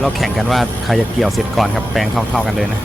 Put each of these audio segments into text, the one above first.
ยวเราแข่งกันว่าใครจะเกี่ยวเสร็จก่อนครับแปลงเท่าๆกันเลยนะ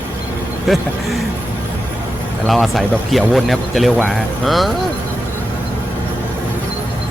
แต่เราอาศัยแบบเกี่ยววนนะครับจะเร็วกว่าฮะ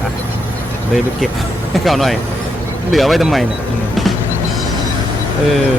อะเลยไปเก็บให้เขาหน่อย เหลือไว้ทำไมเนี่ยเออ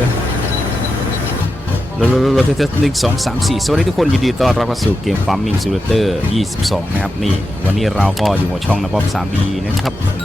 รถรถรถเทสหนึ่งสองสามสี่สวัสดีทุกคน ยินดีต้อนรับเข้าสู่เกม Farming Simulator 22นะครับ นี่ วันนี้เราก็อยู่หัวช่องนะป๊อป 3B นะครับผม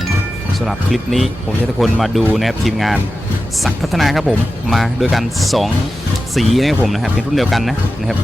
สำหรับคลิปนี้ผมจะให้ทุกคนมาดูนะครับทีมงาน สักพัฒนาครับผมมาด้วยกัน 2 สีนะครับผมนะครับเป็นรุ่นเดียวกันนะนะครับ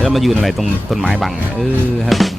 แล้วมายืนอะไรตรงต้นไม้บังเออครับผม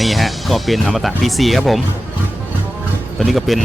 นี่ฮะก็เป็นอมตะ PC ครับผม ตัวนี้ก็เป็น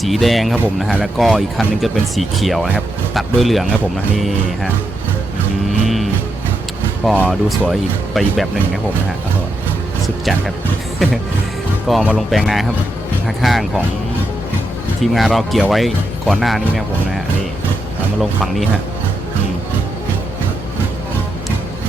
สีแดงครับผมนะฮะแล้วก็อีกคันหนึงจะเป็นสีเขียวนะครับ ตัดด้วยเหลืองครับผมนะนี่ฮะอืมก็ดูสวยอีกไปอีกแบบหนึ่งนะครับผมนะฮะสุดจัดครับ ก็มาลงแปลงนาครับข้างๆของ ทีมงานเราเกี่ยวไว้ก่อนหน้านี้นะผมนะฮะนี่เอามาลงฝั่งนี้ฮะ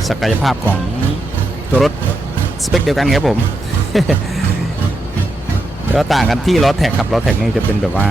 ศักยภาพของตัวรถสเปคเดียวกันครับผมแต่ว่าต่างกันที่ล้อแท็กครับล้อแท็กนี่จะเป็นแบบว่า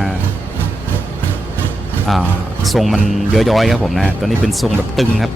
อ่าทรงมันย้อยๆครับผมนะตัวนี้เป็นทรงแบบตึงครับ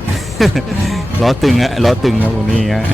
ล้อตึงฮะล้อตึงครับผมนี่ฮะ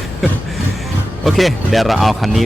โอเคเดี๋ยวเราเอาคันนี้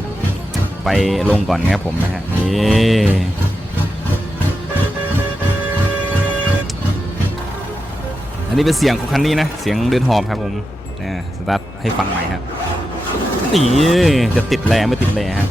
ไปลงก่อนครับผมนะฮะนี่ อันนี้เป็นเสียงของคันนี้นะ เสียงเดินหอบครับผมนะสตาร์ทให้ฟังใหม่ครับ นี่จะติดแรงไม่ติดแรงฮะ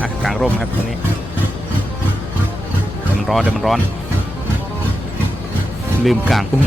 อะกลางร่มครับตัวนี้เดี๋ยวมันร้อนเดี๋ยวมันร้อน ลืมกลางปุ้ม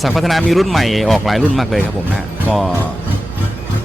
สักพัฒนามีรุ่นใหม่ออกหลายรุ่นมากเลยครับผมนะฮะก็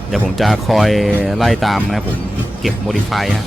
เดี๋ยวผมจะคอยไล่ตามนะครับผม เก็บโมดิฟายฮะ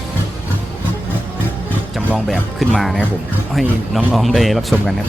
จำลองแบบขึ้นมานะครับผม ให้น้องๆได้รับชมกันครับ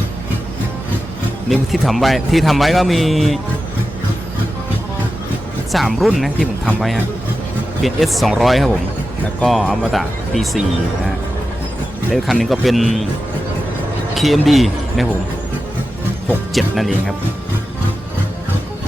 นี่ที่ทำไว้ที่ทำไว้ก็มีสามรุ่นนะที่ผมทำไว้ฮะเป็น S 2 0 0ครับผม แล้วก็อมตะ P4 นะฮะแล้วคันหนึงก็เป็น KMD นะครับผม 67 นั่นเองครับ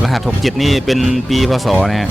รหัส 67 นี่เป็นปีพศนะฮะ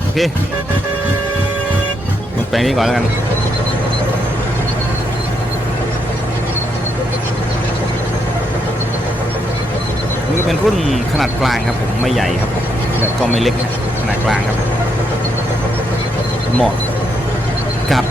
โอเค แปลงนี้ก่อนแล้วกัน นี่ก็เป็นรุ่นขนาดกลางครับผมไม่ใหญ่ครับผมแล้วก็ไม่เล็กนะขนาดกลางครับ เหมาะกับ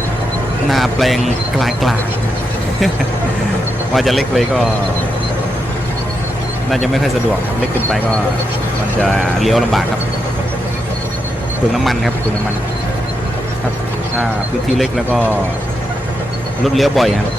นาแปลงกลางกลางๆว่าจะเล็กเลยก็ น่าจะไม่ค่อยสะดวกครับเล็กเกินไปก็มันจะเลี้ยวลำบากครับเปลืองน้ำมันครับเปลืองน้ำมัน ถ้าพื้นที่เล็กแล้วก็รถเลี้ยวบ่อยครับ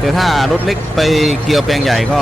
แต่ถ้ารถเล็กไปเกี่ยวแปลงใหญ่ก็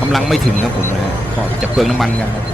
กำลังไม่ถึงครับผมนะฮะก็จะเปลืองน้ำมันกันครับ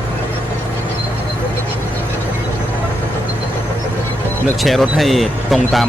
เลือกแชร์รถให้ตรงตาม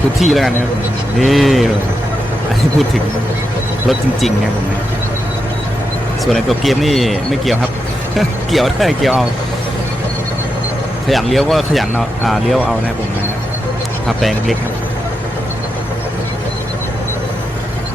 พื้นที่แล้วกันนะครับผมนี่เลยอันนี้พูดถึงรถจริงๆนะครับผมนะส่วนในตัวเกมนี่ไม่เกี่ยวครับ เกี่ยวได้เกี่ยวเอา ขยันเลี้ยวก็ขยันเอาอ่าเลี้ยวเอานะครับผมนะฮะถ้าแปลงเล็กครับ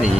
นี่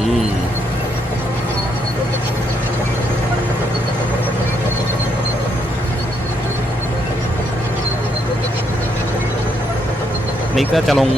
นี่ก็จะลง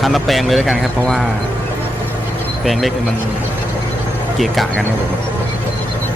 คันละแปลงเลยแล้วกันครับ เพราะว่า แปลงเล็กมันเกะกะกันครับผม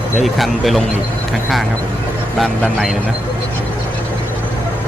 เดี๋ยวอีกคันไปลงอีกข้างๆครับผมด้านด้านในเลยนะ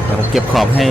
เดี๋ยวผมเก็บขอบให้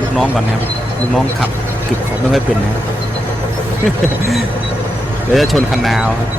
ลูกน้องก่อนนะครับลูกน้องขับเก็บขอบไม่ค่อยเป็นนะเดี๋ยวจะชนคันนาวครับ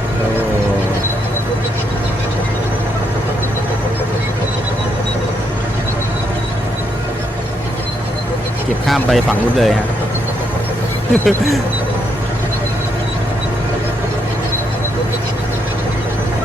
เก็บข้ามไปฝั่งนู้นเลยฮะ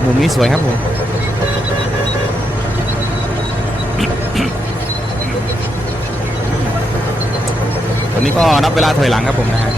มุมนี้สวยครับผม นนี้ก็นับเวลาถอยหลังครับผมนะฮะ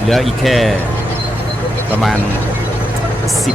เหลืออีกแค่ประมาณ 10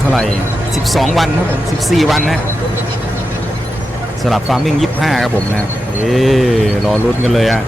เท่าไหร่ 12 วันครับผม 14 วันนะสำหรับฟาร์มิ่ง25 ครับผมนะเอ๊รอลุ้นกันเลยอะ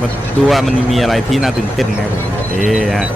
มาดูว่ามันมีอะไรที่น่าตื่นเต้นนะครับผมเอ๊ะฮะ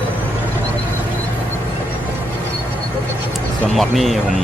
ส่วนมอดนี่ผม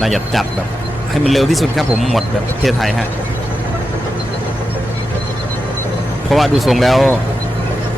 น่าจะจัดแบบ ให้มันเร็วที่สุดครับผมหมดแบบประเทศไทยฮะ เพราะว่าดูทรงแล้ว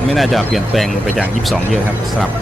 ไม่น่าจะเปลี่ยนแปลงไปจาก 22 เยอะครับสำหรับ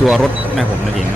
ตัวรถนะผมนั่นเอง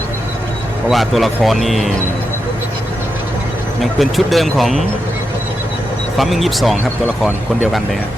เพราะว่าตัวละครนี่ ยังเป็นชุดเดิมของฟาร์มิงยี่สองครับตัวละครคนเดียวกันเลยฮะ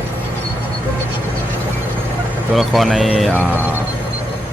ตัวละครในอ่า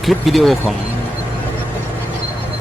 คลิปวิดีโอของ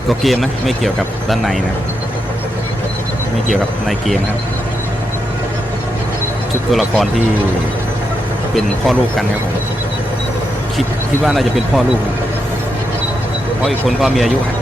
ตัวเกมนะ ไม่เกี่ยวกับด้านในนะ ไม่เกี่ยวกับในเกมครับ ชุดตัวละครที่เป็นพ่อลูกกันครับผมคิดคิดว่าน่าจะเป็นพ่อลูก เพราะอีกคนก็มีอายุฮะ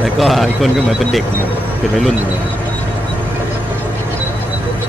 แล้วก็อีกคนก็เหมือนเป็นเด็กเนี่ยเป็นวัยรุ่นเลย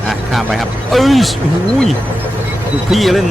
อะข้ามไปครับ เอ้ยโอ้ยพี่เล่น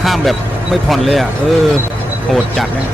ข้ามแบบไม่ผ่อนเลยอะ เออ ดจัดนะ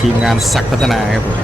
ทีมงานสักพัฒนาครับผม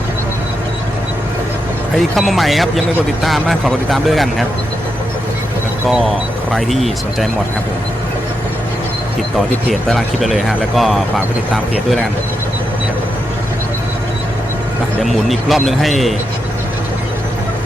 ใครเข้ามาใหม่ครับยังไม่กดติดตามนะฝากกดติดตามด้วยกันครับ แล้วก็ใครที่สนใจหมดครับผมติดต่อที่เพจต้ล่างคลิปไปเลยฮะแล้วก็ฝากไปติดตามเพจด้วยแล้วกันนะครับเดี๋ยวหมุนอีกรอบหนึ่งให้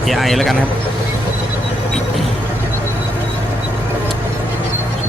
AI แล้วกันครับ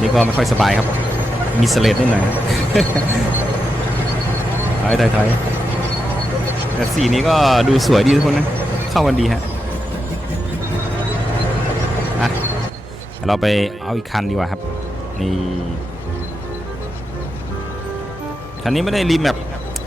นี้ก็ไม่ค่อยสบายครับ มีสเลดนิดหน่อยครับถอยถอยถอยแต่สีนี้ก็ดูสวยดีทุกคนนะ เข้ากันดีฮะอะเดี๋ยวเราไปเอาอีกคันดีกว่าครับ นี่คันนี้ไม่ได้รีแมป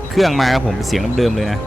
เครื่องมาครับผมเป็นเสียงเดิมๆเลยนะ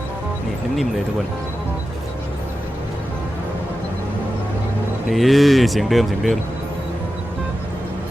นี่นิ่มๆเลยทุกคน นี่เสียงเดิมเสียงเดิม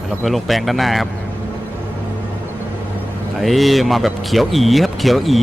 เราไปลงแปลงด้านหน้าครับ ไอ้มาแบบเขียวอีครับเขียวอี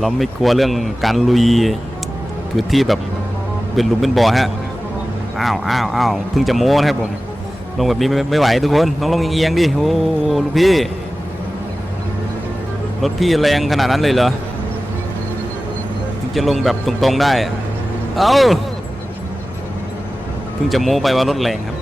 เราไม่กลัวเรื่องการลุยพื้นที่แบบเป็นหลุมเป็นบ่อฮะอ้าวอ้าวอ้าวเพิ่งจะโม้นะครับผมลงแบบนี้ไม่ไม่ไหวทุกคนต้องลงเอียงๆดิโอ้ลูกพี่รถพี่แรงขนาดนั้นเลยเหรอถึงจะลงแบบตรงๆได้ เอ้าเพิ่งจะโม้ไปว่ารถแรงครับ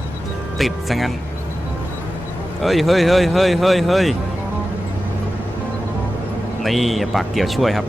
ติดซะงั้น เฮ้ยเฮ้ยเฮ้ยเฮ้ยเฮ้ยเฮ้ยนี่ปากเกี่ยวช่วยครับ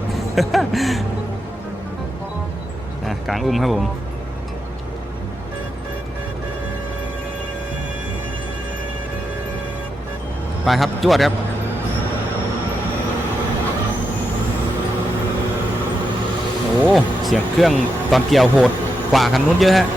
อะกลางอุ้มครับผมไปครับจวดครับโอ้เสียงเครื่องตอนเกี่ยวโหดกว่าคันนู้นเยอะฮะ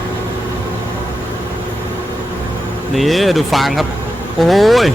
นี่ดูฟางครับ โอ้ย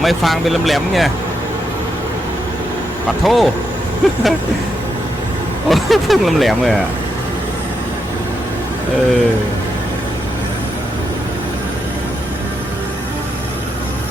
ไม่ฟางเป็นแหลมๆไงปัดโทโอ้พิ่งแหลมๆเลยอะเออ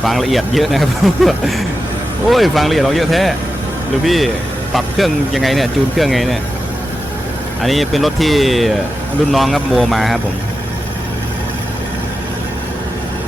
ฟังละเอียดเยอะนะครับ โอ้ย ฟังละเอียดเราเยอะแท้หรือพี่ปรับเครื่องยังไงเนี่ย จูนเครื่องไงเนี่ย อันนี้เป็นรถที่รุ่นน้องครับโมมาครับผม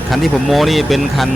คันที่ผมโมนี่เป็นคัน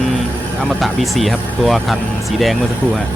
อมตะ B4 ครับ ตัวคันสีแดงเมื่อสักครู่ฮะ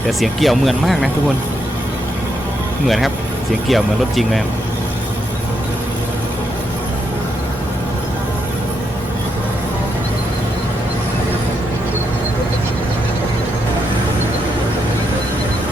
แต่เสียงเกี่ยวเหมือนมากนะทุกคนเหมือนครับเสียงเกี่ยวเหมือนรถจริงเลย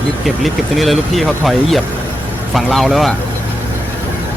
รีบเก็บรีบเก็บตรงนี้เลยลูกพี่เขาถอยเหยียบฝั่งเราแล้วอะ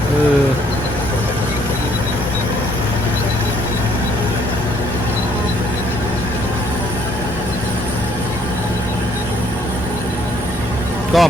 เออ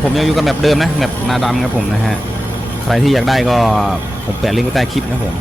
ผมยังอยู่กับแบบเดิมนะแบบนาดำครับผมนะฮะใครที่อยากได้ก็ผมแปะลิงก์ไว้ใต้คลิปนะผม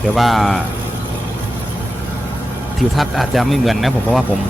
แต่ว่าทิวทัศน์อาจจะไม่เหมือนนะผมเพราะว่าผม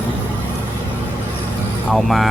เอามา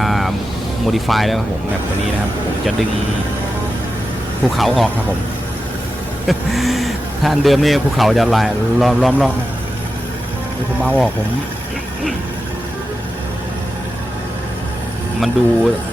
modify แล้วครับผมแบบตัวนี้นะครับ ผมจะดึงภูเขาออกครับผม ถ้าอันเดิมนี่ภูเขาจะลายล้อมล้อมรอบนะนี่ผมเอาออกผม มันดู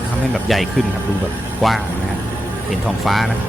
ทำให้แบบใหญ่ขึ้นครับดูแบบกว้างนะฮะเห็นท้องฟ้านะ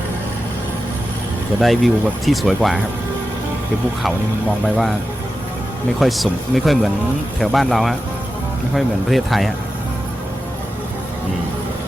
จะได้วิวแบบที่สวยกว่าครับเป็นภูเขานี่มันมองไปว่า ไม่ค่อยสมไม่ค่อยเหมือนแถวบ้านเราฮะไม่ค่อยเหมือนประเทศไทยฮะ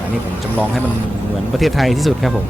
อันนี้ผมจำลองให้มันเหมือนประเทศไทยที่สุดครับผม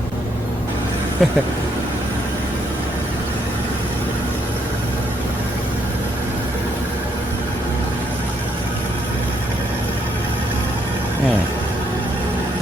แหม่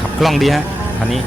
ขับก ล้องดีฮะคันนี้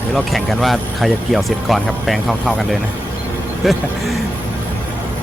เดี๋ยวเราแข่งกันว่าใครจะเกี่ยวเสร็จก่อนครับ แปลงเท่าๆกันเลยนะ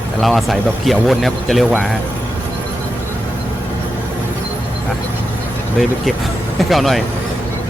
แต่เราอาศัยแบบเกี่ยววนนะครับจะเร็วกว่าฮะเลยไปเก็บให้เขาหน่อย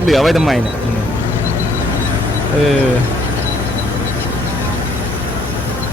เหลือไว้ทำไมเนี่ย เออ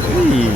เฮ้ม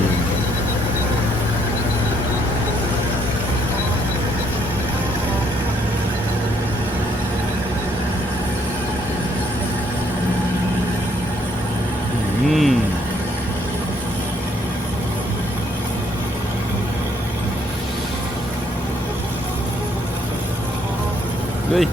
เฮ้ย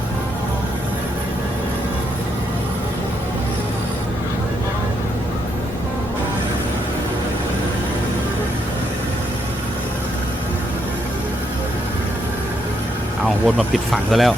เอาวนมาปิดฝั่งซะแล้ว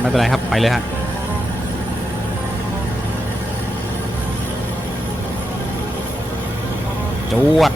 ไม่เป็นไรครับ ไปเลยฮะจวด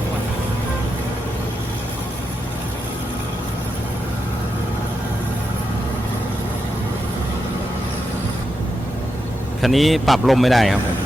คันนี้ปรับลมไม่ได้ครับผม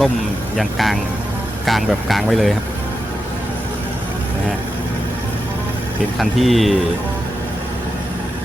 ลมยังกลางกลางแบบกลางไว้เลยครับนะฮะเป็นคันที่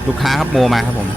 ลูกค้าครับโมมาครับผม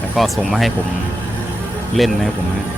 แล้วก็ส่งมาให้ผมเล่นนะครับผมนะ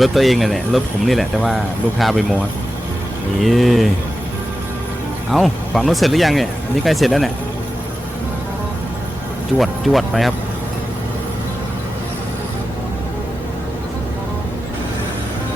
รถตัวเองนี่แหละรถผมนี่แหละ แต่ว่าลูกค้าไปโมครับนี่เอาฝั่งนู้นเสร็จหรือยังเนี่ยอันนี้ใกล้เสร็จแล้วเนี่ยจวดจวดไปครับ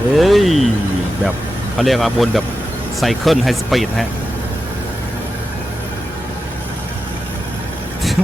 เอ้ย แบบเขาเรียกว่าบนแบบไซเคิลไฮสปีดฮะ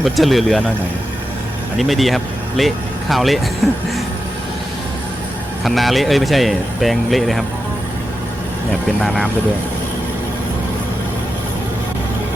มันจะเหลือๆหน่อยๆอันนี้ไม่ดีครับ เละข้าวเละคันนาเละเอ้ยไม่ใช่ แปลงเละเลยครับเนี่ยเป็นนาน้ำซะด้วย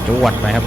จวดไปครับ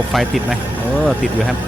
บบไฟติดไหมเออติดอยู่ครับ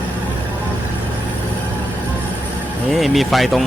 นี่มีไฟตรง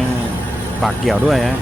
ปากเกี่ยวด้วยนะ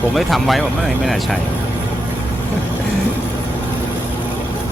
ผมไม่ทำไว้ผมไม่ไม่น่าใช่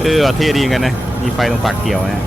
เออเท่ดีกันนะมีไฟตรงปากเกี่ยวนะ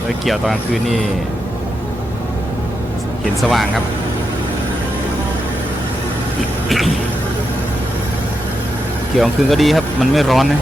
แล้วเกี่ยวตอนกลางคืนนี่เห็นสว่างครับเกี่ยวกลางคืนก็ดีครับ มันไม่ร้อนนะ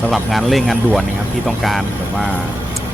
สำหรับงานเร่งงานด่วนนี่ครับที่ต้องการแบบว่า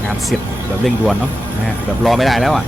งานเสร็จแบบเร่งด่วนเนาะนะฮะแบบรอไม่ได้แล้วอะ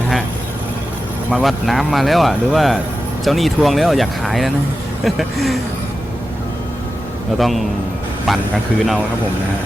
นะฮะมาว่าน้ำมาแล้วอะ หรือว่าเจ้าหนี้ทวงแล้วอยากขายแล้วนะ เราต้องปั่นกลางคืนเอาครับผมนะฮะ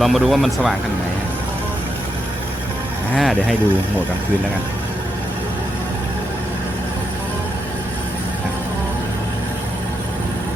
เรามาดูว่ามันสว่างขนาดไหนฮะอ่าเดี๋ยวให้ดูโหมดกลางคืนแล้วกัน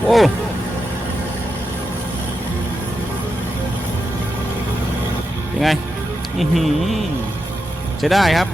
โอ้ยังไงใช้ได้ครับ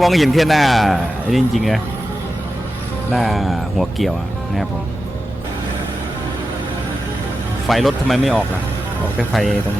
มองเห็นแค่หน้าอันนี้จริงๆนะหน้าหัวเกี่ยวนะครับผม ฟรถทำไมไม่ออกล่ะ ออกแต่ไฟตรง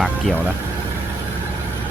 ปากเกี่ยวล้ว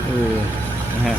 เออนะฮะ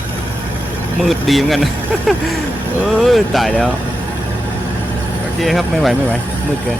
มืดดีเหมือนกันเออตายแล้วโอเคครับไม่ไหวไม่ไหวมืดเกิน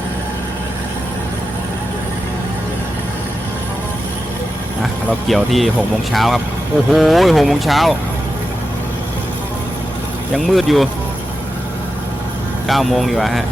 อะเราเกี่ยวที่หกโมงเช้าครับ โอ้โหหกโมงเช้ายังมืดอยู่เก้าโมงดีกว่าฮะ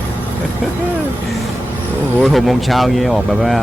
โอ้โหหกโมงเช้าอย่างงี้ออกแบบว่า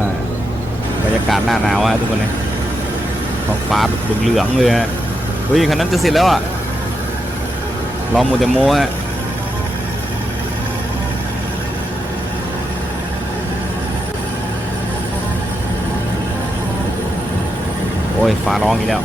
บรรยากาศหน้าหนาวฮะทุกคนเลยท้องฟ้าแบบเหลืองเลยฮะเฮ้ยคันนั้นจะเสร็จแล้วอะลองมูเตโมฮะโอ้ยฟ้าร้องอีกแล้ว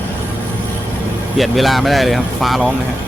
เปลี่ยนเวลาไม่ได้เลยครับฟ้าร้องนะฮะ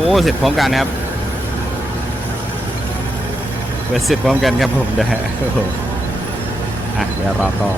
อ้เสร็จพร้อมกันนะครับเสร็จพร้อมกันครับผมนะฮะโอ้โหอะเดี๋ยวเราก็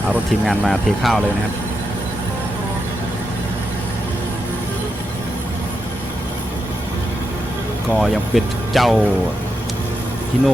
เอารถทีมงานมาเทข้าวเลยนะครับก็ยังเป็นเจ้าฮิโน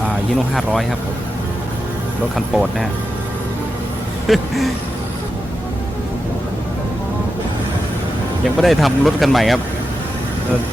อ่าฮิโนห้าร้อยครับผมรถคันโปรดนะฮะ ยังไม่ได้ทำรถกันใหม่ครับ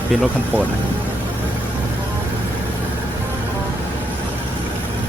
เป็นรถคันโปรดนะ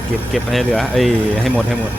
เก็บเก็บให้เหลือเอ้ให้หมดให้หมด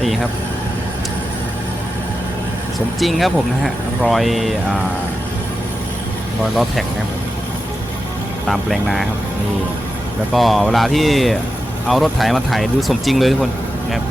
นี่ครับ สมจริงครับผมนะฮะรอยอ่ารอยล้อแท็กนะครับผมตามแปลงนาครับนี่แล้วก็เวลาที่เอารถไถมาไถดูสมจริงเลยทุกคนนะครับ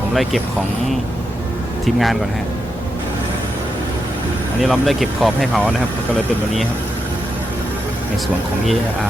ผมไล่เก็บของ ทีมงานก่อนฮะ อันนี้เราไม่ได้เก็บขอบให้เขานะครับ ก็เลยเป็นตัวนี้ครับ ในส่วนของ AI อ่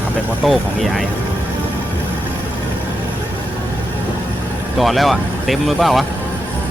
ทำเป็นออโต้ของ AI จอดแล้วอะ เต็มหรือเปล่าวะ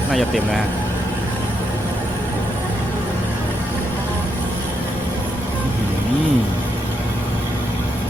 น่าจะเต็มนะฮะ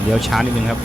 เดี๋ยวช้านิดนึงครับ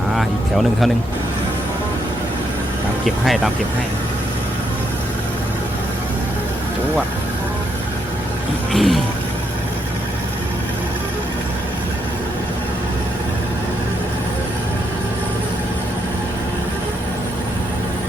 อ่า อีก แถวหนึ่งแถวหนึ่งตามเก็บให้ตามเก็บให้จวด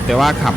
แต่ว่าขับ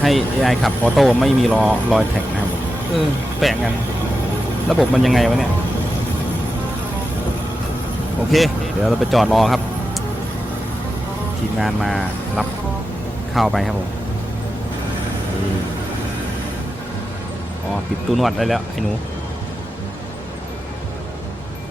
ให้ AI ขับออโต้ไม่มีรอรอยแท็กนะครับผมเออแปลกกัน ระบบมันยังไงวะเนี่ย โอเค เดี๋ยวเราไปจอดรอครับ ทีมงานมารับเข้าไปครับผมอ๋อปิดตู้นวดได้แล้วไอ้หนู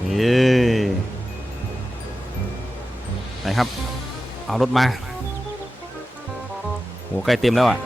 นี่ไหนครับ เอารถมาโหใกล้เต็มแล้วอะ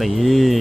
นี่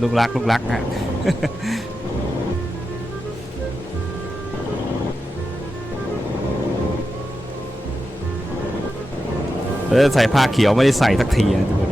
ลูกรักลูกรักฮะ เออใส่ผ้าเขียวไม่ได้ใส่สักทีนะทุกคน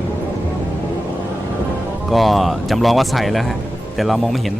ก็จำลองว่าใส่แล้วฮะ แต่เรามองไม่เห็น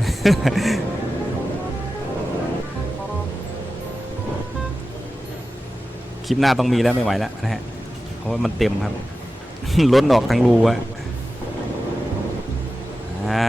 คลิปหน้าต้องมีแล้วไม่ไหวแล้วนะฮะ เพราะว่ามันเต็มครับ ล้นออกทั้งรูอะอ่า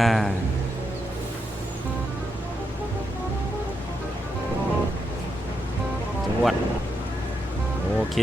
จวดโอเค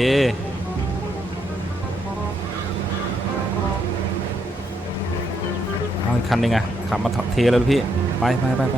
เอาอีกคันหนึ่งอะขับมาเทเลยพี่ ไปไปไปไป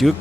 จึ๊ก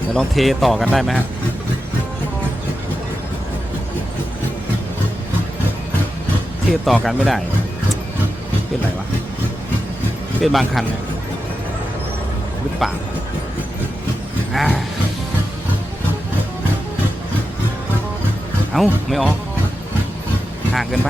เดี๋ยวลองเทต่อกันได้ไหมฮะเทต่อกันไม่ได้ เป็นไรวะ เป็นบางคันเนี่ย หรือเปล่าอ่าเอ้า ไม่ออกหห่างเกินไป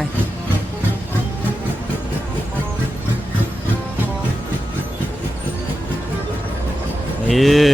นี่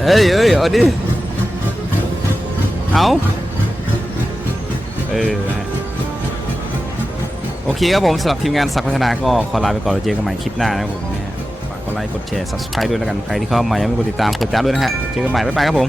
เฮ้ยเฮ้ยเอาดิ เอาเออฮะโอเคครับผมสำหรับทีมงานสักพัฒนาก็ขอลาไปก่อนแล้วเจอกันใหม่คลิปหน้านะครับผม ไลค์กดแชร์ subscribe ด้วยแล้วกันใครที่เข้ามายังไม่กดติดตามกดจ้าด้วยนะฮะเจอกันใหม่บ๊ายบายครับผม